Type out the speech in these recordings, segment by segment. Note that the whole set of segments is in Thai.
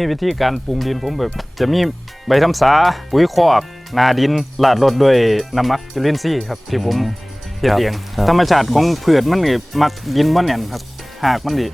มีวิธีการปรุงดินผมแบบ จะมีใบทำสาปุ๋ยคอกนาดินลาดรดด้วยน้ำมักจุลินทรีย์ครับ ที่ผมอืมเฮ็ดครับเองครับธรรมชาติของพืชมันนี่มักดินบ่แน่นครับ หากมันดิ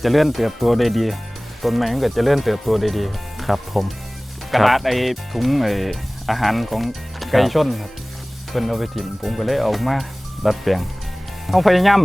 เจะเลื่อนเติบโตได้ดีต้นไม้มันก็เจะเลื่อนเติบโตได้ดีครับครับผมกระดาษไอ้ถุงไอ้อาหารของไก่ชนครับเพิ่นเอาไปถิ่มผมก็เลยเอามาดัดแปลงเอาพยายาม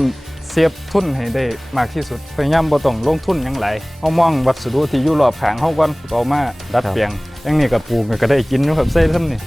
เสียบทุนให้ได้มากที่สุดพยายามบ่ต้องลงทุนหยังหลายเฮามองวัสดุที่อยู่รอบข้างเฮาก่อนเอามาดัดแปลงอย่างนี้ก็ปลูกก็ได้กินอยู่ครับใส่ซ้ำนี่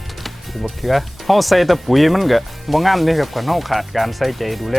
ปลูกบักเขือเฮาใส่แต่ปุ๋ยมันก็บ่งามนี่ครับคันเฮาขาดการใส่ใจดูแล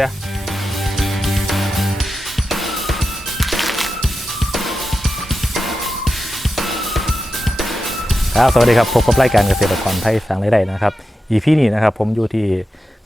ครับสวัสดีครับพบกับรายการเกษตรกรไทยสังไรายได้นะครับ EP นี้นะครับผมอยู่ที่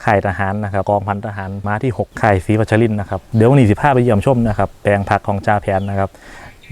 ค่ายทหารนะครับกองพันทหารมาที่ 6 ค่ายศรีวัชรินนะครับเดี๋ยววันนี้สิพาไปเยี่ยมชมนะครับแปลงผักของจ่าแผนนะครับ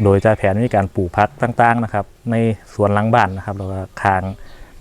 โดยจ่าแผนมีการปลูกผักต่างๆนะครับในสวนหลังบ้านนะครับแล้วก็คาง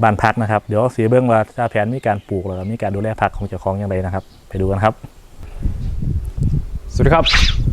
บ้านพักนะครับ เดี๋ยวเสียเบื้องว่าจ่าแผนมีการปลูกแล้วก็มีการดูแลผักของเจ้าของอย่างไรนะครับ ไปดูกันครับ สวัสดีครับ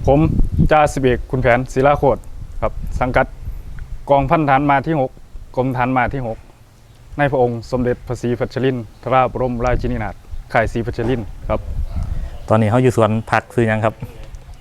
ผมจ่าสิบเอกคุณแผนศิลาโคตรครับสังกัดกองพันฐานมาที่ 6กรมฐานมาที่ 6 ในพระองค์สมเด็จพระศรีพัชรินทราบรมราชินีนาถค่ายศรีพัชรินทร์ครับ ตอนนี้เขาอยู่สวนผักซื้อหยังครับ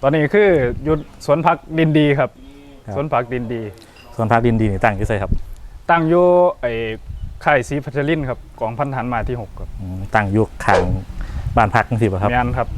ตอนนี้คืออยู่สวนพักดินดีครับ ครับ สวนพักดินดี สวนผักดินดีนี่ตั้งอยู่ไสครับตั้งอยู่ไอ้ค่ายศรีพัชรินทร์ครับกองพันฐานมาที่6ครับอืมตั้งอยู่ข้างบ้านพักจังซี่บ่ครับแมนครับ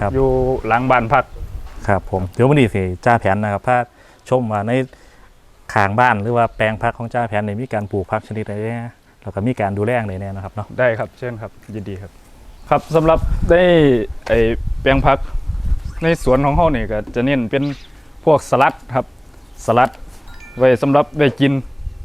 ครับ อยู่หลังบ้านพัก ครับผมเดี๋ยววันนี้สิจ้าแผนนะครับถ้าชมว่าใน ขางบ้านหรือว่าแปลงพักของจ้าแผนเนี่ยมีการปลูกพักชนิดใดแน่แล้วก็มีการดูแลอย่างไรแน่นะครับเนาะได้ครับเชิญครับยินดีครับ ครับสำหรับได้ไอ้แปลงผักในสวนของเขาเนี่ยก็จะเน้นเป็นพวกสลัดครับสลัดไว้สำหรับไว้กิน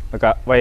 แล้วก็ไว้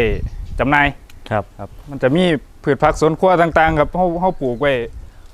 จำหน่ายครับ ครับมันจะมีพืชผักสวนครัวต่างๆครับเขาเขาปลูกไว้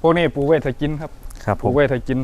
พวกนี้ปลูกไว้ถ้ากินครับ ครับปผลูม กไว้ถ้ากิน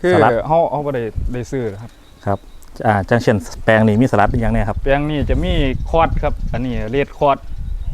คือสลัดเขาเขาไม่ได้ได้ซื้อครับ ครับ อ่าจังเช่นแปลงนี้มีสลัดเป็นยังไงครับ แปลงนี้จะมีคอดครับ อันนี้เรดคอด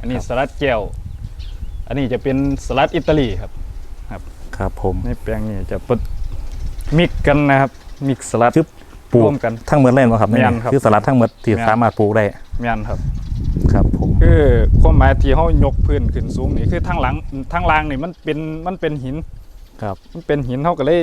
อันนี้ครับสลัดแก้ว อันนี้จะเป็นสลัดอิตาลีครับ ครับผมในแปลงนี้จะปดมิกกันนะครับ มิกสลัดคือปลูกร่วมกันทั้งหมดเล่นวะครับแม่นครับคือสลัดทั้งหมดที่แม่นสามารถปลูกได้แม่นครับ ครับผมคือความหมายที่เขายกพื้นขึ้นสูงนี่คือทั้งหลังทั้งล่างนี่มันเป็นมันเป็นหิน ครับ มันเป็นหินเขาก็เลย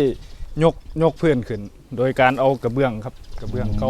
ยกยกพื้นขึ้น โดยการเอากระเบื้องครับก ระเบื้องเขา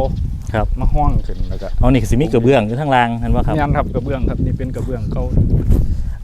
ครับมาห้องขึ้นแล้วก็เอานี่คือสิมีกระเบื้องอยู่ทั้งล่างเห็นว่าครับแม่นครับกระเบื้องครับนี่เป็นกระเบื้องเขา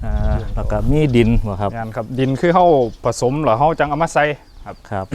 อ่าแล้วก็มีดินวะครับแม่นครับดินคือเขาผสมหรอเขาจังเอามาใส่ครับครับ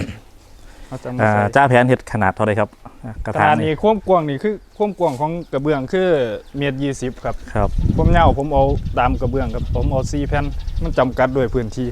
เขาจังมาอ่าใส่จ้าแผนเห็ดขนาดเท่าไรครับอะกระขถางนาดนี่นี้ความกว้างนี่คือความกว้างของกระเบื้องคือเมตรยี่สิบครับครับผมเหย้าผมเอาตามกระเบื้องครับผมเอาซีแผ่นมันจำกัดด้วยพื้นที่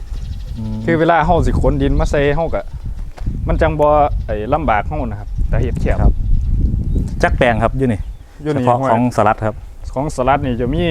มคือเวลาเฮาสิขนดินมาใส่เฮาก็มันจังบ่ไอ้ลำบากเฮานะครับ แต่เฮ็ดแคบครับ จักแปลงครับอยู่นี่อยู่เฉนี่พาะห้วยของสลัดครับ ของสลัดนี่จะมี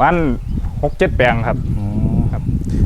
วัน6 7แปลงครับ อืมครับ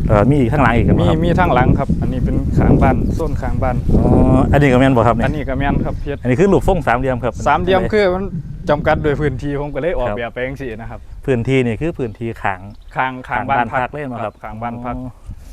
เอ่อมีอีกข้างหลังอีกครับมีมีทางหลังครับ อันนี้เป็นข้างบ้านโซนข้างบ้าน อ๋ออันนี้ก็แม่นบ่ครับเนี่อัยนนี้ก็แม่นครับเฮ็ดอันนี้คือรูปทรงสามเหลี่ยมครับสามเหลี่ยมคือมันจำกัดด้วยพื้นที่ผมก็เลยออกครับแบบไปจังซี่นะครับพื้นที่นี่คือพื้นที่ขาง ข้างข้างบ้านพักเล่นมาครับข้างบ้านพัก อ๋อ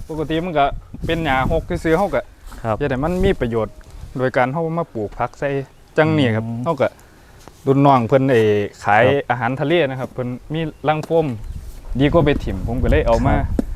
ปกติมันก็เป็นหญ้าหกซื่อๆเฮาก็ครับ จะได้มันมีประโยชน์ โดยการเฮามาปลูกผักใส่จังนี่ครับอืมเฮาก็รุ่นน้องเพิ่นไอ้ขายครับอาหารทะเลนะครับเพิ่นมีรังโฟมดีกว่าไปถิ่มผมก็เลยเอามาครับ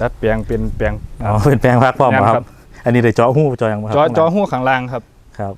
ดัดแปลงเป็นแปลงอ๋อเป็นแปลงพักพร้อมบ่คแม่นครัรับบอันนี้ได้เจาะหูเจาะหยังบ่ครับจอจอหัวข้างล่างครับครับ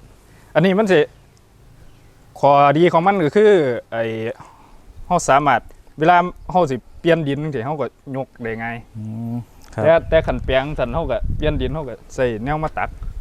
อันนี้มันสิข้อดีของมันก็คือ ไอ้เฮาสามารถ เวลาเฮาสิเปลี่ยนดินจังซี่เฮาก็ยกได้ง่ายอืมครับแต่แต่คันแปลงซั่นเฮาก็เปลี่ยนดินเฮาก็ใส่แนวมาตักอ๋อ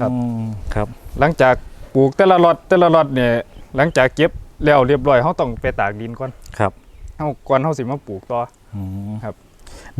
ครับ ครับ หลังจากปลูกแต่ละล็อตแต่ละล็อตเนี่ยหลังจากเก็บแล้วเรียบร้อยเขาต้องไปตากดินก่อนครับเฮาก่อนเฮาสิมาปลูกต่ออืมครับ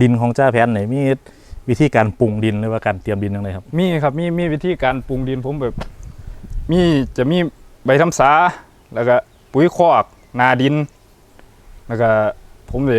ดินของจ้าแผนไหนมีวิธีการปรุงดินหรือว่าการเตรียมดินยังไงครับ มีครับมีมีวิธีการปรุงดินผมแบบ มีจะมีใบทำสาแล้วก็ปุ๋ยคอกนาดิน แล้วก็ผมจะ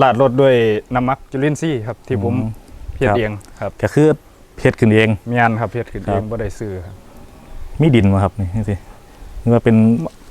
ลาดรดด้วยน้ำมักจุลินทรีย์ครับ ที่ผมอืมเฮ็ดครับ เองครับ ก็คือ เพชรขึ้นเองเมียนครับเฮ็ดขึ้นครัเอบงบ่ได้ซื้อครับมีดินมาครับนี่สินี่ว่าเป็น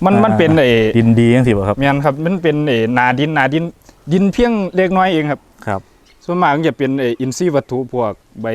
มันมันอ่าเป็นไอ้ดินดีจังสิบ่ครับเมียนครับมันเป็นไอ้นาดินนาดิน ดินเพียงเล็กน้อยเองครับ ครับส่วนมากมันจะเป็นไอ้อินทรีย์วัตถุพวกใบ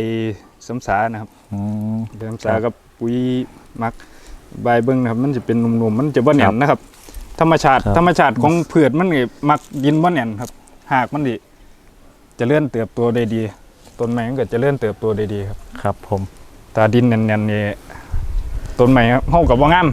สำสานะครับอืม ใบสำสาครับกับปุ๋ยหมักใบเบิ้งนะครับ มันจะเป็นนุ่มๆมันจะบ่แน่ครันบนะครับ ธรรมชาติ ครับ ธรรมชาติของพืชมันนี่มักดินบ่แน่นครับ หากมันดิเจะเลื่อนเติบโตได้ดี ต้นไม้มันก็เจะเลื่อนเติบโตได้ดีครับ ครับ ผมแตาดินแน่นๆนี่ต้นไม้ครับเฮากับบ่งาม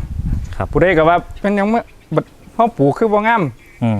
ครับผู้ใดก็ว่าเป็นหยังมาบัดเฮาปลูกคือบ่งามอืม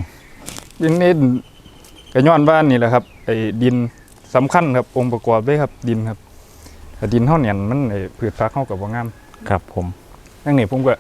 ดินนี่ก็ย้อนว่านี่แหละครับไอ้ดินสำคัญครับองค์ประกอบเลยครับดินครับถ้าดินเฮาแน่นมันไอ้พืชผักเฮาก็บ่งามครับผมอย่างนี้ผมก็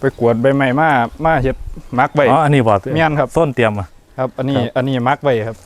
ไปกวดใบไม้มามาเฮ็ดมักไว้อ๋ออันนี้บอกเมียนครับส้นเตรียมอะครับ อันนี้ครับอันนี้มักไว้ครับ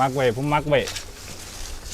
มักไว้ผมมักไว้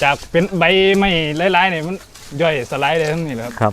จากเป็นใบไม้หลายๆนี่มันย่อยสลายได้ทั้งนี้แหละครับ ครับ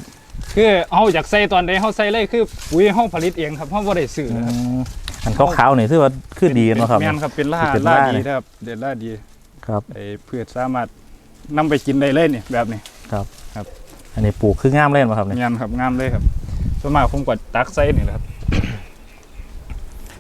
คือเฮาอยากใส่ตอนใดเฮาใส่เลยคือปุ๋ยเฮาผลิตเองครับเฮาบ่ได้ซื้ออืนะครับมอันขาวๆนี่ถือว่าคือดีเนาะครับ แม่นครับเป็นล่าเป็นล่าล่าดีเนี่ย นะครับเด็ดล่าดีครับ ไอ้พืชสามารถนำไปกินได้เลยนี่แบบนี้ อันนี้ปลูกคืองามเล่นมาครับเนี่ยงามครับงามเลยครับส่วนมากผมก็ตักใส่นี่แหละครับ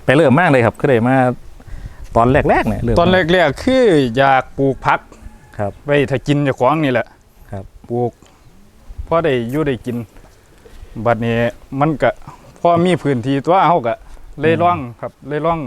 ไปเริ่มมากเลยครับก็เลยมาตอนแรกๆเนี่ยเริ่มตอนแรกๆคืออยากปลูกผัก ครับ ไว้ถ้ากินเจ้าของนี่แหละครับปลูกพอได้อยู่ได้กิน บัดนี้มันก็พอมีพื้นที่ตัวเฮาก็เลยล่องครับเลยล่อง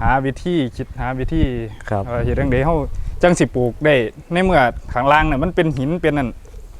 หาวิธีคิดหาวิธีครับเอ่อเฮ็ดจังไดเฮาจังสิปลูกได้ ในเมื่อข้างล่างน่ะมันเป็นหินเป็นนั่น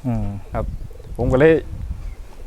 อืมผมก็เลย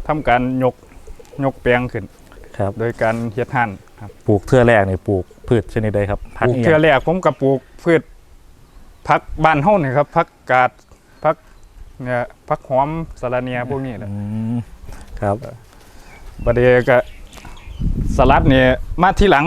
ทำการยกยกแปลงขึ้น ครับโดยการเฮ็ดหั่นครับปลูกเทื่อแรกเนี่ยปลูกพืชชนิดใดครับปพักลูกอีหเทื่ยัองแรกผมก็ปลูกพืช ผักบ้านเฮานี่ครับผักกาดผักเนี่ยผักหอมสะระเนียพวกนี้แหละอืมครับบัดเดยวก็สลัดเนี่ยมาทีหลัง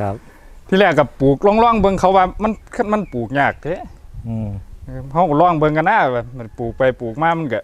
ครับ ที่แรกก็ปลูกล่องๆเบิ่งเขาว่ามันมันปลูกยากเด้อืมเฮาก็ลองเบิ่งกันนะว่ามันปลูกไปปลูกมามันก็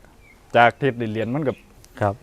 จากเฮ็ดได้เหรียญมันก็ครับ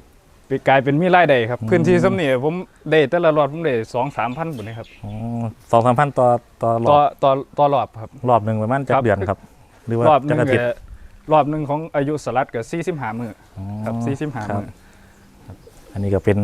ไปกลายเป็นมีรายได้ครับอืมพื้นที่สำนี่ผมได้แต่ละรอบผมได้2-3,000พุ่นนี่ครับอ๋อสองสามพันต่อต่อรต่ออบต่อต่อรอบครับ รอบหนึ่งประมาณจักครับ เดือนครับ หรือว่ารอบหนึจังกอาทิตย์ ก็รอบหนึงของอายุสลัดก็45มื้ออ๋อครับ45ครับ มื้ออันนี้ก็เป็น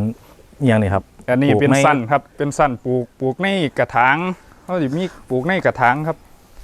อหย่างนี้ครับ อันนี้ปลูกเป็นใน สั้นครับเป็นสั้นปลูกปลูกในกระถางเขาสิมีปลูกในกระถางครับ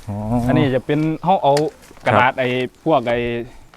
อ๋ออันนี้จะเป็นเขาเอากระดาษไอ้พวกไอ้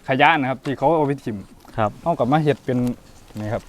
ขยะนะครับ ที่เขาเอาไปถิ่มครับ เขากับมาเฮ็ดเป็น นี่ครับ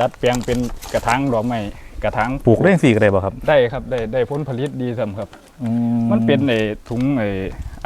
ดัดแปลงเป็นกระถางดอกไม้กระถางปลูกได้สี่ก็ได้บ่ครับ ได้ครับได้ได้ผลผลิตดีสำครับอืมันเป็นไอ้ถุงไอ้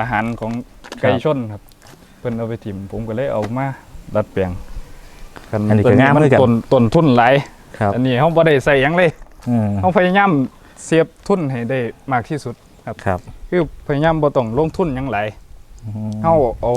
อาหารของไก่ครับชนครับ เพิ่นเอาไปถิ่มผมก็เลยเอามาดัดแปลงคัอันนี้ก็งามมัเหมือนกันต้นต้นทุนหลายครับอันนี้เขาบ่ได้ใส่หยังเลยอืมเขาพยายามเสียบทุนให้ได้มากที่สุดครับคือพยายามบ่ต้องลงทุนหยังหลายอืมเฮาเอา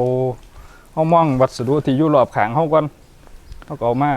เฮามองวัสดุที่อยู่รอบข้างเฮาก่อนเฮาก็เอามา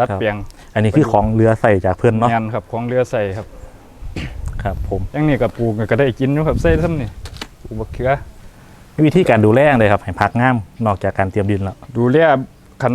ดัดแปลงอันนี้คือของเรือใส่จากเพื่อนเนาะงานครับของเรือใส่ครับครับผมอย่างนี้ก็ปลูกก็ได้กินอยู่ครับใส่ซ้ำนี่ปลูกบักเขือวิธีการดูแลเลยครับให้พักงามนอกจากการเตรียมดินแล้วดูแลคัน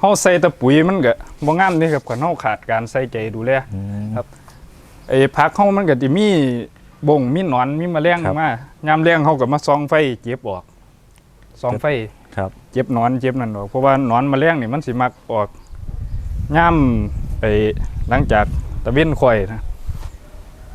เฮาใส่แต่ปุ๋ยมันก็บ่งามนี่ครับคันเฮาขาดการใส่ใจดูแล อืม ครับ ไอ้ผักเฮามันก็สิมีบ่งมีหนอนมีแมลงครับ มายามแรงเฮาก็มาส่องไฟเก็บออกส่องไฟครับเจ็บหนอนเจ็บนั่นออกเพราะว่าหนอนแมลงนี่มันสิมักออก ย่ามไปหลังจากตะเว้นค่อยนะ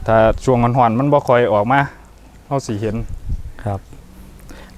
ถ้าช่วงห่อนๆมันบ่ค่อยออกมาเฮาสิเห็นครับ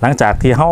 หลังจากที่เขา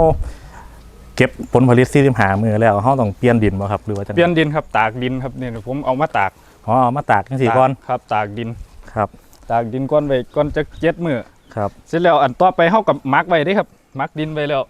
เก็บผลผลิตที่หามือแล้วเขาต้องเปลี่ยนดินบ่ครับหรือว่าจะเปลี่ยนดินครับตากดินครับเนี่ยผมเอามาตากอ๋อเอามาตากจังสี่ก้อนตากครับ ตากดินครับ ตากดินก้อนไว้ก้อนจักเจ็ดมื้อครับ เสร็จแล้วอันต่อไปเฮากับมักไว้เด้ครับ มักดินไว้แล้ว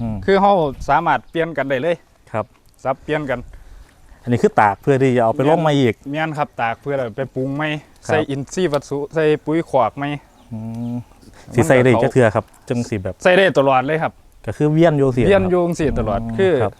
อืมคือเฮาสามารถเปลี่ยนกันได้เลยครับสับเปลี่ยนกันอั นนี้คือตากเพื่อที่จะเอาไปลงมาอีกเมียนครับตากเพื่อเอาไปปรุงไหมครับใส่อินทรีย์วัตถุใส่ปุ๋ยขวากไหมอืมสีใส่ได้อีกจะเทือครับจังสีแบบใส่ได้ตลอดเลยครับ ก็คือเวียนโยสีเวียนโยงสิตลอดอ๋อคือครับ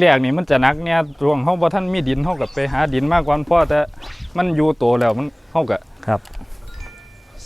แรกๆนี่มันจะหนักเนี่ยรวงเฮาบ่ทันมีดินเฮาก็ไปหาดินมากกว่าเพราะแต่มันอยู่โตแล้วมันเฮาก็ครับ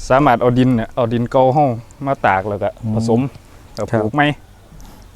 สามารถเอาดินเนี่ยเอาดินเก่าเฮามาตากแล้วก็อืมผสมแล้วครัปบลูกไหม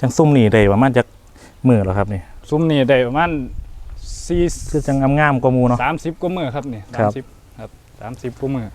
จังซุ่มนี่ได้ประมาณจะมือแล้วครับนี่ซุ้มนี่ได้ประมาณ 4คือจังงามๆกว่าหมูเนาะ30กว่ามื้อครับนี่ครับ30ครับ30กว่ามื้อ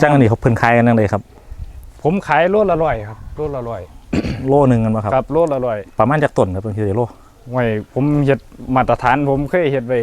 จังอันนี้เขาเพิ่นขายกันนั่งเลยครับ ผมขายโลละร้อยครับโลละร้อยโลหนึ่งกันมาครับ ครับโลละร้อยประมาณจากต้นครับบางทีโลไว้ผมเฮ็ดมาตรฐาน ผมเคยเฮ็ดไว้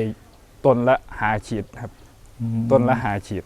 ต้นละ5ขีดครับอืมต้นละ5ขีด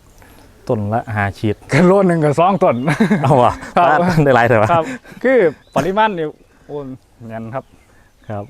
ต้นละหาชีดก็โลหนึงก็สองต้น เอาวะครับได้หลายเถอะวะครับ คือปริมาณนี่โอ้แน่นครับ ครับ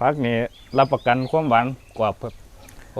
พักนี้รับประกันความหวานกว่าเพรา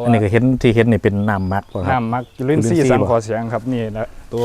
ะอันนี้ว่าก็เห็นที่เห็นนี่เป็นน้ำมักบ่ครับ น้ำมักจุลินทรีจุลินทรีย์ย์สังบ่ ขอเสียงครับนี่แหละตัว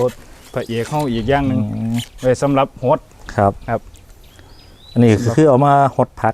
พระเอกเข้าอีกอย่างหอืนึ่งมไว้สำหรับฮดครับ ครับ อันนี้คือเอามาหดพัก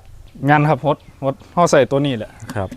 งานครับฮดฮดเฮาใส่ตัวนี้แหละ ครับ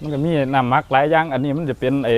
มันก็มีน้ำมักหลายอย่าง อันนี้มันจะเป็นไอ้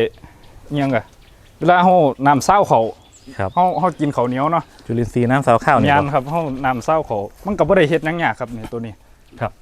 เอียงกะเวลาเฮาน้ำเศร้าเขาครับ เฮาเฮากินข้าวเหนียวเนาะจุลินทรีย์น้ำสาวข้าวนี่งานบ่ครับเฮาน้ำเศร้าเขามันก็บ่ได้เฮ็ดหยังยากครับนี่ตัวนี้ครับ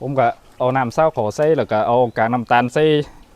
ผมก็เอาน้ำเศร้าเขาใส่แล้วก็เอากากน้ำตาลใส่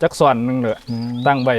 จักส่วนหนึงเลยอืม ตั้งไว้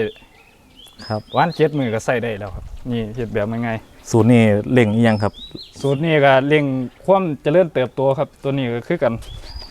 ครับ วันเจ็ดมือก็ใส่ได้แล้วครับ นี่เฮ็ดแบบง่ายสูตรนี่เล่งอีหยังครับ ๆสูตรนี้ก็เร่งความเจริญเติบโตครับ ตัวนี้ก็คือกัน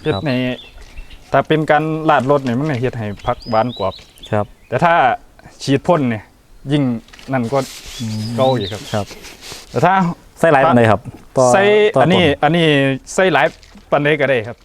เฮ็ดครับในถ้าเป็นการลาดรถนี่มันก็เฮ็ดให้ผักหวานกว่า ครับแต่ถ้าฉีดพ่นเนี่ย ยิ่งนั่นก็อืมเก่าอีกครับ ครับแต่ถ้า ไส้หลายปานใดครับต่อใส่ต่อันนี้ต้อันนี้ใส่หลายปันใดก็ได้ครับ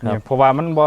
ครับนี่เพราะว่ามันบ่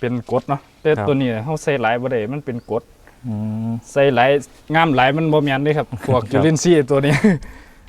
เป็นกรดเนาะแต่ครับ ตัวนี้เฮาใส่หลายบ่ได้มันเป็นกรดอืม ใส่หลายงามหลายมันบ่แม่นเด้ครับพวกครับจุลินทรีย์ตัวนี้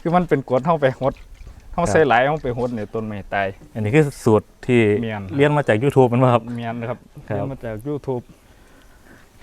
คือมันเป็นกรดเฮาไปหดเฮาครับ ใส่หลายเฮาไปหดเนี่ยต้นไม้ตาย อันนี้คือสูตรที่เมียนเรียนมาจาก YouTube มันว่าครับ แม่นนะครับครับ เรียนมาจาก YouTube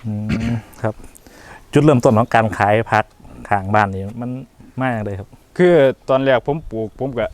อืมครับ จุดเริ่มต้นของการขายพักข้างบ้านนี่มันมากเลยครับ คือตอนแรกผมปลูกผมก็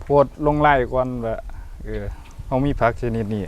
โพสต์ลงไล่ก่อนว่าเออ เฮามีผักชนิดนี้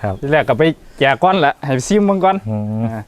ครับทีแรกก็ไปแจกก่อนแหละให้ซิมเบิ่งก่อนอืมอ่า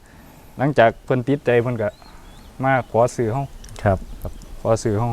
หลังจากเพิ่นติดใจเพิ่นก็มาขอซื้อเฮาครับขอซื้อเฮา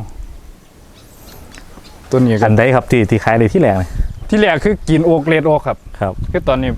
ตัวนี้กัอันนใดครับที่ที่ขายเลยที่แรกเลยที่แรกคือกินโอกเลดโอกครับ ครับ คือตอนนี้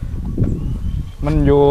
มันอยู่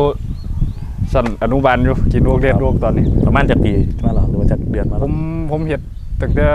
สันอนุบาลอยู่กินโอกเลดโอกตอนนี้ ประมาณจะปีมาหรอหรือว่าจะเดือนมาหรผอมผมเฮ็ดตั้งแต่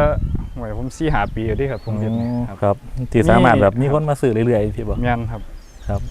หวยผม4 5ปีแล้วเดิครับผมเฮ็ดนี่อืมครับ ครับที่สามารถมีแบบมีคนมาซื้อเรื่อยๆที่บอก แม่นครับ ครับ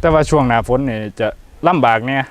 แต่ว่าช่วงหน้าฝนนี่จะลำบากเนี่ย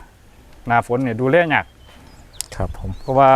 หน้าฝนนี่ดูแลยากครับผม เพราะว่า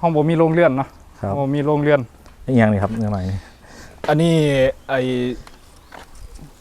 ห้องบ่มีโรงเรือนเนาะครับบ่มีโรงเรือน อีกอย่างนี้ครับเงินหน่อยนี่อันนี้ไอ้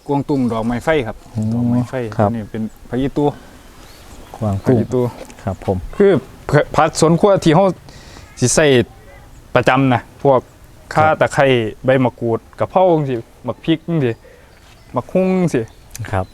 กวงตุ้งดอกไม้ไฟครับอืมดอกไม้ไฟครับ อันนี่เป็นพะยีตูกวางพะตุ้งยีตู ครับผม คือผักสวนครัวที่เฮาสิใส่ประจำนะพวก ข่าตะไคร้ใบมะกรูดกะเพราจังซี่มักพริกจังซี่มักฮุ้งจังซี่ครับ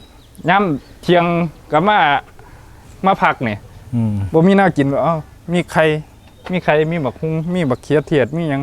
ยามเที่ยงก็มามาพักนี่อืมบ่มีน่ากินเอ้ามีไข่มีไข่มีบักฮุ้งมีบักเขียเทียดมีหยัง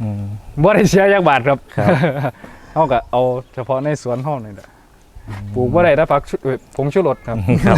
อืมบ่ได้เสียจักบาทครับครับเฮาก็เอาเฉพาะในสวนเฮานี่แหละปลูกบ่ได้ถ้าผักชุเอ้ยผงชูรสครับครับ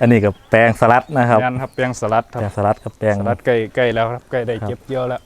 อันนี้กับแปลงสลัดนะครับงานครับแปลงสลัดคแปลรับงสลัดกับแปลงสลัดใกล้ใกล้แล้วครับใกล้ได้ครับเก็บเกี่ยวแล้ว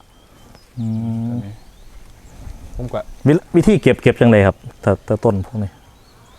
อืมผมก็วิวิธีเก็บเก็บจังเลยครับแต่แต่ต้นพวกนี้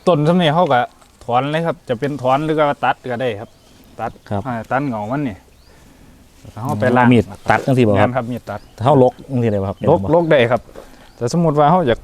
ต้นซำนี้เฮาก็ถอนเลยครับ จะเป็นถอนหรือก็ตัดก็ได้ครับ ตัดครับอ่าตัดเหงามันนี่แล้วก็เฮาไปล้างมีดตัดจังซี่บ่ครับงานครับมีดตัดเท่าลกจังซี่ได้บ่ครับลกลกได้ครับ แต่สมมุติว่าเฮาอยาก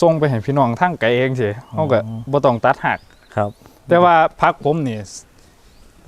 ส่งไปให้พี่น้องทางไกลเองสิเฮาก็บ่ต้องตัดหัก ครับ แต่ว่าพักผมนี่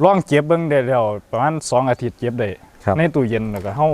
ลองเก็บเบิ่งได้แล้วประมาณสองอาทิตย์เก็บได้ครับ ในตู้เย็นแล้วก็เฮา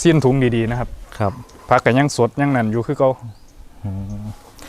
ซีนถุงดีๆนะครับ ครับผักก็ยังสดยังนั่นอยู่คือเก่าอืม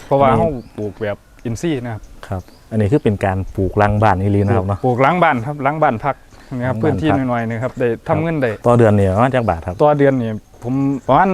เพราะว่าอันนี้เฮาปลูกแบบอินทรีย์นะครับครับ อันนี้คือเป็นการปลูกรังบ้านนี่ลีนะครับเนาะปลูกหล้างบ้านครับหล้างบ้านพักนะครับหลังบ้านพื้นที่พักน้อยๆนะครับได้ทำเงินได้ต่อเดือนเนี่ยประมาณจักบาทครับต่อเดือนนี่ผมประมาณ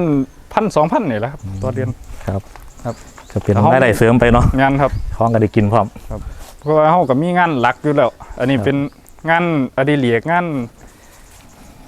พันสองพันนี่แหละครับต่อเดือนครับครับก็เป็นแล้วเขารายได้เสริมไปเนาะงานครับของก็ได้กินพร้อมเพราะว่าเฮาก็มีงานหลักอยู่แล้ว อันนี้ครับเป็นงานอดิเรกงาน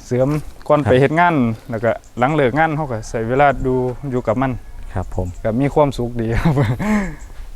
เสริม ก่อนครับไปเฮ็ดงานแล้วก็หลังเลิกงานเฮาก็ใช้เวลาดูอยู่กับมันครับ ผมก็มีความสุขดีครับ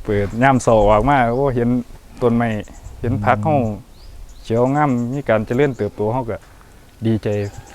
เปิดยามเสาร์ออกมาโอ้เห็นต้นไม้เห็นผักเฮาเขียวงามมีการเจริญเติบโตเฮาก็ดีใจ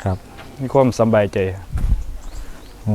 ครับ มีความสำบายใจโอ้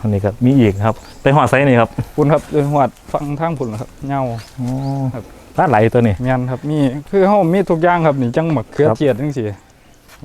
อันนี้ก็มีอีกครับ ไปหอดไซนี่ครับคุณครับเดินหวัดฟังทางพุ่นล่ะครับเหงาโอ้ครับปลาไหลตัวนี้แม่นครับมีคือเฮามีทุกอย่างครับนี่จังหมักเขือครับเทียดจังซี่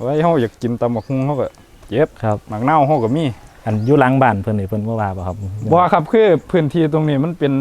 ไว้เฮาอยากกินตำบักหุ่งเฮาก็เจ็บครับหมักเน่าวเฮาก็มีอันอยุหลังบ้านเพิ่นนี่เพิ่นว่าว่าบ่ครับบ่ครับคือพื้นที่ตรงนี้มันเป็น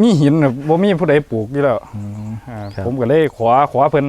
มีหินน่ะบ่มีผู้ใดปลูกอยู่แล้วอืมอ่าครับผมก็เลยขอขอเพิ่น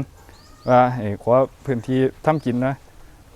ว่าให้ขอพื้นที่ทำกินนะ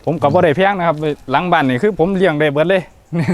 ผมก็บ่ได้แพงนะครับ หลังบ้านนี่คือ ผมเลี้ยงได้เบิดเลย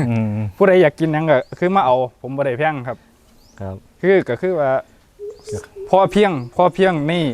อืมผู้ใดอยากกินหยังก็คือมาเอา ผมบ่ได้แพงครับ ครับ คือก็คือว่าพอเพียงพอเพียงนี่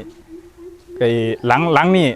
ไอ้หลังหลังนี่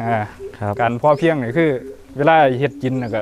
อ่าครับการพอเพียงนี่คือ เวลาเฮ็ดกินน่ะก็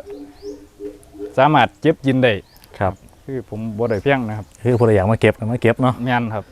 สามารถเก็บกินได้ครับ คือผมบ่ได้เพียงนะครับคือผู้ใดอยากมาเก็บก็มาเก็บเนาะแม่นครับ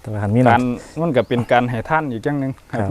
แต่ว่าคันมีการน้ำมันก็เป็นการให้ท่านอีกอย่างหนึงครับ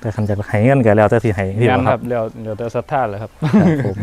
แต่คันจะให้เงินก็แล้วแต่สิให้ที่งานบ่คครัรับบแล้วแล้วแต่ศรัทธาเลยครับ ครับผม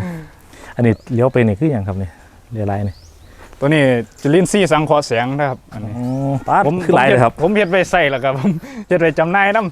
อันนี้เลี้ยวไปนี่คือหยังครับนี่เลี้ยวไรนี่ตัวนี้จุลินทรีย์สังเคราะห์แสงนะครับอันนี้ อ๋อป้าดคือไรเลยครับผมเฮ็ดไว้ใส่แล้วครับผมเฮ็ดไว้จำหน่ายนํ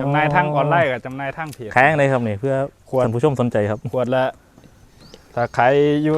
จำหน่ายทางออนไลน์กับจำหน่ายทางเพจ ขายยังไงครับนี่เพื่อขวด ท่านผู้ชมสนใจครับขวดละ ถ้าขายอยุ่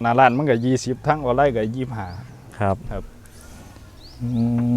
หน้าร้านมันก็20ทางออนไลน์ก็25ครับครับ อืม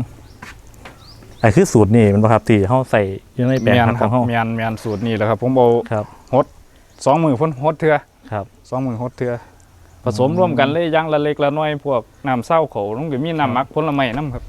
ไอ้คือสูตรนี่มันบ่ครับที่เฮาใส่อยู่ในแปลงแม่นผักคขรัอบงเฮาแม่นแม่นสูตรนี้แหละครับ ผมเอาครับ สองมือพ่นหดเทือครับ สองมือหดเทือผสมร่วมกันเลยอย่างละเล็กละน้อยพวกน้ำเศร้าเขาลงก็มีน้ำหมักผลไม้น้ำครับ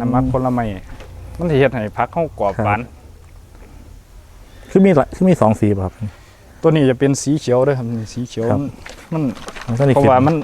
น้ำหมักผลไม้มันสิเฮ็ดให้ผักเฮากรอบหวาน คือมีหลายคือมีสองสีป่ะครับ ตัวนี้จะเป็นสีเขียวเด้วยครับนี่สีเขียวครับ มันมันก็นี่เพราะว่ามัน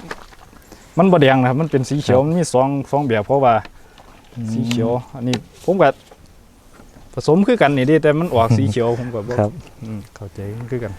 มันบ่แดงนะครับ มันเป็นสีเขียวมันมีสองสองแบบเพราะว่า สีเขียว อันนี้ผมก็ผสมคือกันนี่เดิแต่มันออกสีเขียวผมก็บ่ครับอืมเข้าใจคือกัน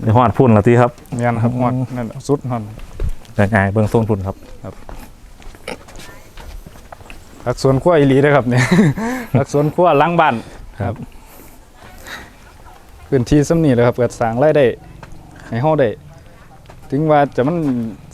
ในหอดพุ่นละทีครับแม่นครับอืมฮอดนั่นน่ะสุดฮอดง่ายๆเบื้องต้นพุ่นครับ ผักสวนครัวอีหลีเด้อครับเนี่ย ผักสวนครัวหลังบ้านครับ พื้นที่ซ้ำนี่แหละครับเกิดสร้างรายได้ให้เฮาได้ ถึงว่าจะมัน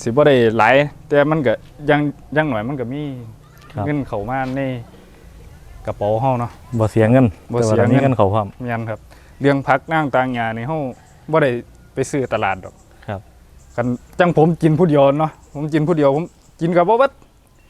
สิบ่ได้หลายแต่มันก็ยังยังหน่อยมันก็มีครับ เงินเข้ามาในกระเป๋าเฮาเนาะ บ่เสียเงินบ่แต่เสียว่ามีเงินเงินเขาพร้อม แม่นครับ เรื่องผักนางต่างหญ้านี่เฮาบ่ได้ไปซื้อตลาดดอกครับ กันจังผมกินผู้เดียวเนาะผมกินผู้เดียวผมกินกับบ่เบิด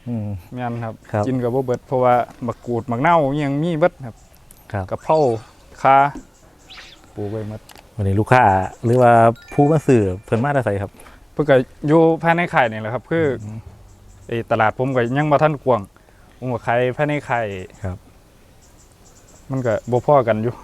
อืม แม่นครับ ครับกินกับบ่เบิดเพราะว่าบักกูดบักเน่าวอิหยังมีเบิดครับครับ กะเพราคา ปลูกไว้หมดวันนี้ลูกค้าหรือว่าผู้มาซื้อเพิ่นมาได้ใส่ครับ เพื่อก็อยู่ภายในค่ายนี่แหละครับ คืออไอ้ตลาดผมก็ยังบ่ทันกว้างผมก็ขายภายในค่ายครับ มันก็บ่พอกันอยู่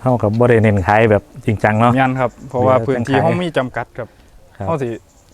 เท่ากับบ่ได้เน้นขายแบบจริงจังเนาะ ยันครับ เพราะว่าเดี๋ยวพื้นที่จังขายเฮามีจำกัดครับครับ เฮาสิ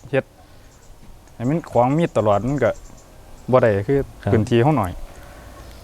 เฮ็ดให้มันของมีตลอดมันก็บ่ได้คือครับพื้นที่เฮาหน่อย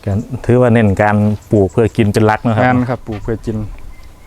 ก็ถือว่าเน้นการปลูกเพื่อกินเป็นหลักเนาะครับแม่นครับปลูกเพื่อกิน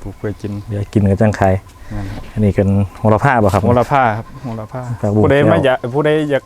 ปลูกเพื่อกินเดี๋ยวกินกับจังขายแม่นครับอันนี้เป็นโหระพาบ่ครับ โหระพาครับโหระพาผักบุ้งผู้ใดแก้วมาอยากผู้ใดอยาก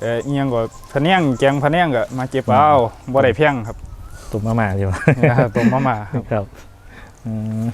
เอ่ออีหยังก็พะเนียงแกงพะเนียงก็มาเก็บเอาบ่ได้เพียงครับตุ่มมาม่าใช่ไหมนะครับต้มมาม่าครับครับอืม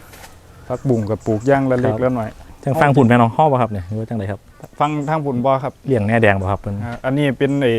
ผักบุ้งกับปลูกอย่างละเล็กครับละหน่อย จังฟังพุ่นแม่น้องฮ้อบ่ครับเนี่ยหรือว่าจังไดครับฟังทางปุ่นบ่ครับเลี้ยงแหน่แดงบ่ครับเพิ่นอ่าอันนี้เป็นไอ้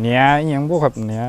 เนื้ออีหยังบ่ครับเนื้อ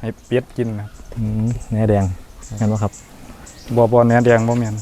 ให้เป็ดกินนะครับอืมแหน่แดงแม่นบ่ครับบ่บ่เนื้อแดงบ่แม่น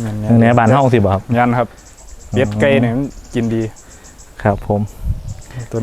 แม่นแหน่บ้านเฮาสิบ่ครับยันครับเป็ดไก่เนี่ยมันกินดีครับ ผม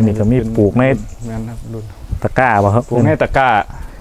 นี่ก็มีเป็ปลูกในแม่นครับรุ่นตะกร้าบ่ครับปลูกในตะกร้า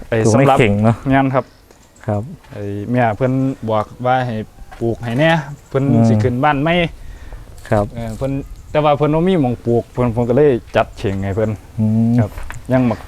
ไอ้ปลูกสำในหรับเข่งเนาะยันครับ ครับไอ้แม่เพิ่นบอกว่าให้ปลูกให้แหน่เพิ่นอืมสิขึ้นบ้านใหม่ครับเออเพิ่นแต่ว่าเพิ่นบ่มีหม่องปลูกเพิ่นเพิ่นก็เลยจัดเข่งให้เพิ่นอืมครับยังมัก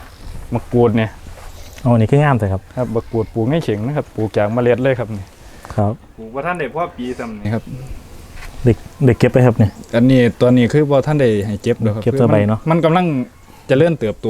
มักกูดเนี่ยอ๋อนี่คืองามแต่ครับ ครับมักกูดปลูกในเข่งนะครับปลูกจากเมล็ดเลยครับนี่ครับปลูกบ่ทันได้พอปีซ้ำนี่ครับเด็กเด็กเก็บไปครับเนี่ย อันนี้ตัวนี้คือบ่ทันได้ให้เก็บดอกครับเก็บตัวใบเนาะ มันกำลังเจริญเติบโต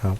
ครับ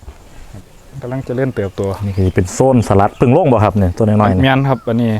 กำลังเจริญเติบโตนี่คือเป็นโซนสลัดพึ่งโล่งบ่ครับเนี่ยตัวน้อยๆเนี่ยแม่นครับ อันนี้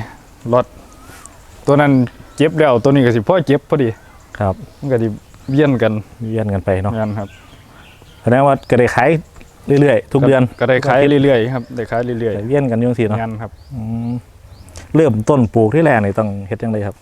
รถตัวนั้นเจ็บแล้วตัวนี้ก็สิพ่อเจ็บพอดีครับมันก็สิเวียนกันเวียนกันไปเนาะแม่นครับแสดงว่าก็ได้ขาย เรื่อยๆ ทุกเดือนก็ได้ขายเรื่อยๆครับได้ขายเรื่อยได้เวียนกันอยู่จังซี่ๆเนาะงานครับอืมเริ่มต้นปลูกที่แรกนี่ต้องเฮ็ดจังไดครับ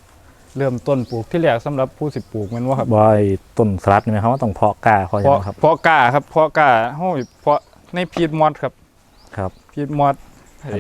เริ่มต้นปลูกที่แรกสำหรับผู้สิปลูกแม่นว่าครับบ่ไอ้ต้นสลัดนี่หมายความว่าต้องเพาะกล้าเพาะหยัเพงราะบ่ครับเพราะกล้าครับเพราะกล้าเฮาเพราะในพีดมอดครับครับพีดมอดไอ้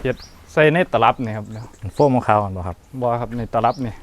เฮ็ดใส่ในตลับนี่ครับเป็นโฟมของเขาวบ่ครับบ่ครับในตลับนี่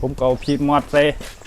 ผมก็เอาพีดมอดใส่อืม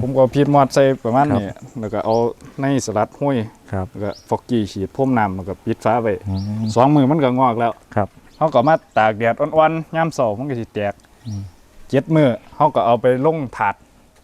ผมก็เอาพีดมอดใส่ประมาณนี้แล้วก็เอาในสลัดห้วยครับ แล้วก็ฟอกกี้ฉีดพ่มน้ำแล้วก็ปิดฝาไว้อืมสองมือมันก็งอกแล้วครับเฮาก็มาตากแดดอ่อนๆยามเช้ามันก็สิแตกอืมเจ็ดมื้อเฮาก็เอาไปลงถาด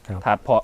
ครับถาดเพาะ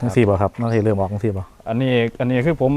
จังซี่บ่ครับน้องที่เริ่มออกจังซี่บ่อันนี้อันนี้คือผม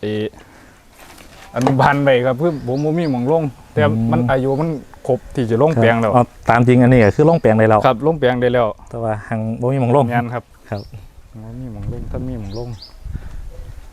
เอออนุบาลไปครับคือผมบ่มีหมองลง แต่มันอายุมันครบที่จะลงแปลงแล้วอ๋อตามจริงอันนี้ก็คือลงแปลงได้แล้วครับลงแปลงได้แล้ว แต่ว่าหังบ่มีหมองลงงานครับครับบ่มีหมองลงท่านมีหมองลง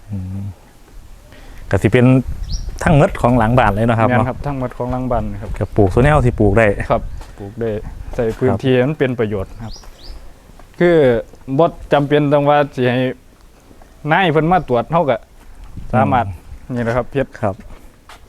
อืมก็สิเป็นทั้งหมดของหลังบ้านเลยเนาะครับงานเนาะครับทั้งหมดของหลังบ้านครับก็ปลูกโซแนลที่ปลูกได้ครับ ปลูกได้ใส่พื้นที่ให้มันเป็นประโยชน์ครับ คือบดจำเป็นต้องว่าสิให้นายเพิ่นมาตรวจเฮาก็สามารถนี่แหละครับเฮ็ดครับ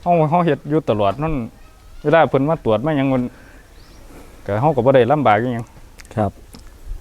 เฮาเฮาเฮ็ดอยู่ตลอดนั่นเวลาเพิ่นมาตรวจมาหยังมันก็เฮาก็บ่ได้ลำบากอีหยังครับ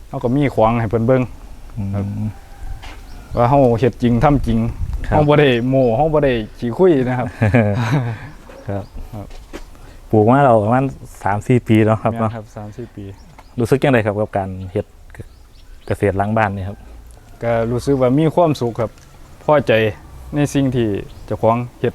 เฮาก็มีของให้เพิ่นเบิ่ง อืมครับว่าเฮาเฮ็ดจริงทำจริงครับ เฮาบ่ได้โม้เฮาบ่ได้ขี้คุยนะครับ ครับครับ ปลูกมาเราประมาณสามสี่ปีแล้วครับแม่เนาะนครับ3-4ปี รู้สึกยังไงครับกับการเฮ็ดเกษตรหล้างบ้านนี่ครับ ก็รู้สึกว่ามีความสุขครับพอใจในสิ่งที่เจ้าของเฮ็ด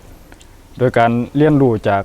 โดยการเรียนรู้จาก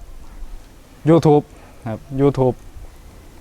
YouTube ครับ YouTube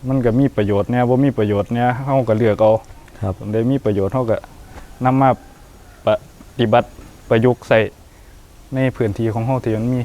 มันก็มีประโยชน์เนี่ยบ่มีประโยชน์เนี่ยเฮาก็เลือกเอาครับผมได้มีประโยชน์เฮาก็นำมาปฏิบัติประยุกต์ใส่ในพื้นที่ของเฮาที่มันมี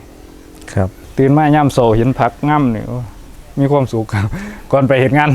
ครับ ตื่นมายามเช้าเห็นผักงามนี่โอ้มีความสุขครับก่อนไปเฮ็ดงาน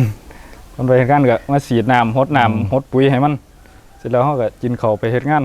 ก่อนไปเฮ็ดงานก็มาฉีดน้ำรดน้ำรดปุ๋ยให้มัน เสร็จแล้วเฮาก็กินข้าวไปเฮ็ดงาน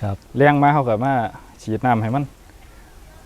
ครับเลี้ยงมาเฮาก็มาฉีดน้ำให้มัน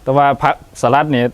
แต่ว่าผักสลัดนี่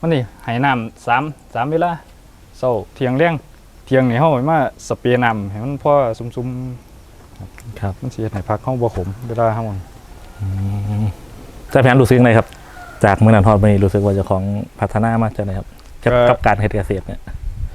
มันนี่ให้น้ำสามสามเวลาเช้าเที่ยงเลี้ยงเที่ยงนี่เฮาให้มาสเปรย์น้ำให้มันพอซุ่มๆครับมันสิเฮ็ดให้ผักเฮาบ่ขมเวลาเฮามันเจ้าแผนรู้สึกยังไงครับ จากเมื่อนั้นทอดไปนี้รู้สึกว่าเจะของพัฒนามาจากไหนครับกับกับการเฮ็ดเกษตรเนี่ย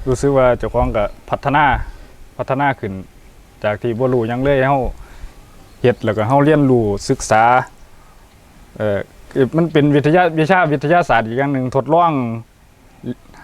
รู้สึกว่าเจ้าของก็พัฒนาพัฒนาขึ้น จากที่บ่รู้หยังเลยเฮาเฮ็ดแล้วก็เฮาเรียนรู้ศึกษาเอ่อคือ มันเป็นวิทยาวิชาวิทยาศาสตร์อีกอย่างหนึ่งทดลอง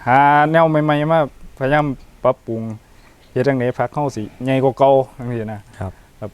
หาแนวใหม่ๆมาพยายามปรับปรุงเฮ็ดจังไดผักเฮาสิใหญ่กว่าเก่าจังซี่นะครับ ครับ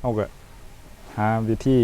เฮาก็หาวิธี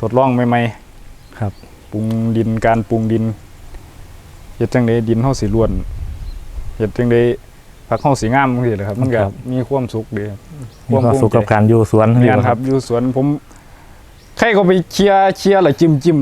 ทดลองใหม่ๆครับปรุงดินการปรุงดินเฮ็ดจังไดดินเฮาสิล้วนเฮ็ดจังไดผักเฮาสิงามจังซี่แหละครับ มันก็ครับมีความสุขดีครับมีความสุขกับการอยู่สวนแม่นครับอยู่สวนผม ใครก็ไปเคลียร์เคลียร์แล้วจิ้มจิ้ม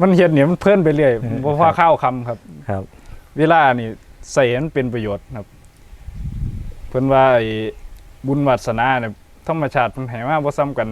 มันเฮ็ดเนี่ยมันเพลินไปเรื่อยบ่พอข้าวคำครับ ครับ เวลานี่ใส่ให้มันเป็นประโยชน์ครับ เพิ่นว่าไอ้บุญวาสนาเนี่ยธรรมชาติเพิ่นให้มาบ่ซ้ำกัน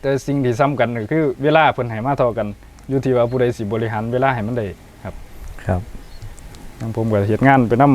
แต่สิ่งที่ซ้ำกันก็คือเวลาเพิ่นให้มาเท่ากัน อยู่ที่ว่าผู้ใดสิบริหารเวลาให้มันได้ครับอย่างผมก็เฮ็ดงานไปนํ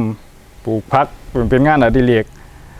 ปลูกผักเป็นเป็นงานอดิเรก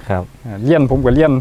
ครับอ่าเรียนผมก็เรียน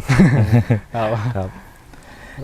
ครับครับ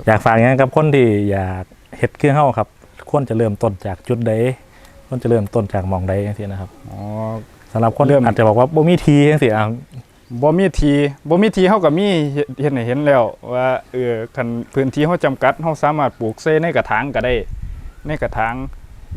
อยากฝากอย่างกับคนที่อยากเฮ็ดเครื่องเฮาครับ ควรจะเริ่มต้นจากจุดใดควรจะเริ่มต้นจากหมองใดจังซี่นะครับอ๋อสำหรับคนเริ่มอาจจะบอกว่าบ่มีทีจังซี่อะบ่มีทีบ่มีทีเฮาก็มีเฮ็ดเฮ็ดให้เห็นแล้ว ว่าเออคันพื้นที่เฮาจำกัดเฮาสามารถปลูกเซในกระถางก็ได้ ในกระถาง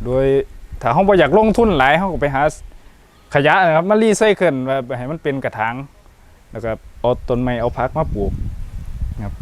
โดยถ้าเฮาบ่อยากลงทุนหลายเฮาก็ไปหาขยะนะครับมารีไซเคิลว่าให้มันเป็นกระถางแล้วก็เอาต้นไม้เอาผักมาปลูกครับ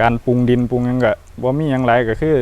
การปรุงดินปรุงหยังก็บ่มีหยังหลายก็คือ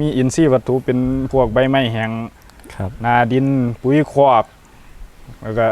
มีอินทรีย์วัตถุเป็นพวกใบไม้แห้งครับ นาดินปุ๋ยคอกแล้วก็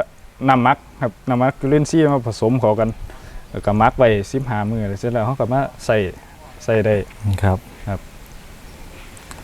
น้ำหมักครับน้ำหมักจุลินทรีย์มาผสมเข้ากัน แล้วก็หมักไว้สิบหามือเสร็จแล้วเขาก็มาใส่ใส่ได้ ครับครับ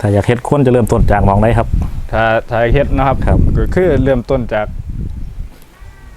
ถ้าอยากเฮ็ดควรจะเริ่มต้นจากหมองใดครับ ถ้าถ้าเฮ็ดนะครับครับ ก็คือเริ่มต้นจาก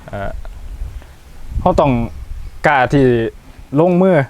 เอ่อเขาต้องกล้าที่ลงมืออ่า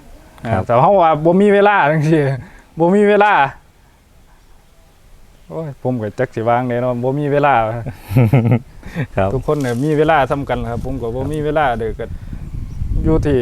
ครับ แต่เขาว่าบ่มีเวลาจังซี่บ่มีเวลาโอ้ยผมก็จักสิวางได้เนาะบ่มีเวลา ครับ ทุกคนเนี่ยมีเวลาซ้ำกันครับ ผมก็บ่มีเวลาเด้อก็อยู่ที่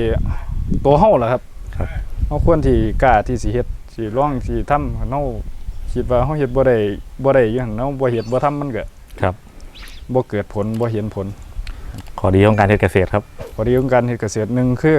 ตัวเฮาล่ะครับครับเฮาควรที่กล้าที่สิเฮ็ดสิลองสิทำเฮาคิดว่าเฮาเฮ็ดบ่ได้บ่ได้อยู่หั่นเฮาบ่เฮ็ดบ่ทำมันก็ครับบ่เกิดผลบ่เห็นผลขอดีของการเฮ็ดเกษตรครับพอดีของการเฮ็ดเกษตรหนึ่งคือ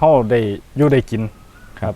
เฮาได้อยู่ได้กินครับ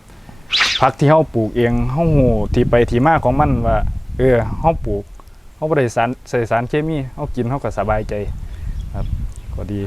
ผักที่เฮาปลูกเองเฮาฮู้ที่ไปที่มาของมันว่า เออเฮาปลูกเฮาบ่ได้สารใส่สารเคมีเฮากินเฮาก็สบายใจครับก็ดี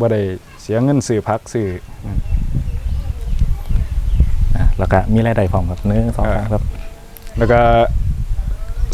บ่ได้เสียเงินซื้อผักซื้ออะแล้วก็มีรายได้พร้อมครับหนึ่งสองเออสามครับ แล้วก็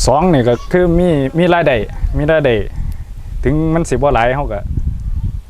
สองนี่ก็คือมีมีรายได้มีรายได้ถึงมันสิบ่หลายเฮาก็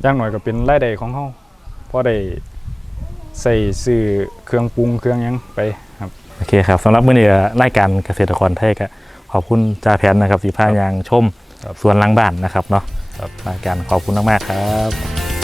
อย่างน้อยก็เป็นรายได้ของเฮาพอได้ ใส่ซื้อเครื่องปรุงเครื่องหยังไปครับ โอเคครับสำหรับมื้อนี้รายการเกษตรกรไทยก็ขอบคุณจ่าแผนนะครับสีผ้ายางชมครับสวนหลังบ้านนะครับเนาะครับ รายการขอบคุณมากๆครับ